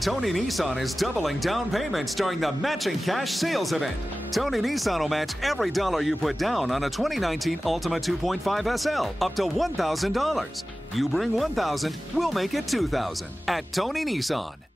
Tony Nissan is doubling down payments during the Matching Cash sales event. Tony Nissan will match every dollar you put down on a 2019 Altima 2.5 SL up to $1,000. You bring 1,000, we'll make it 2,000 at Tony Nissan.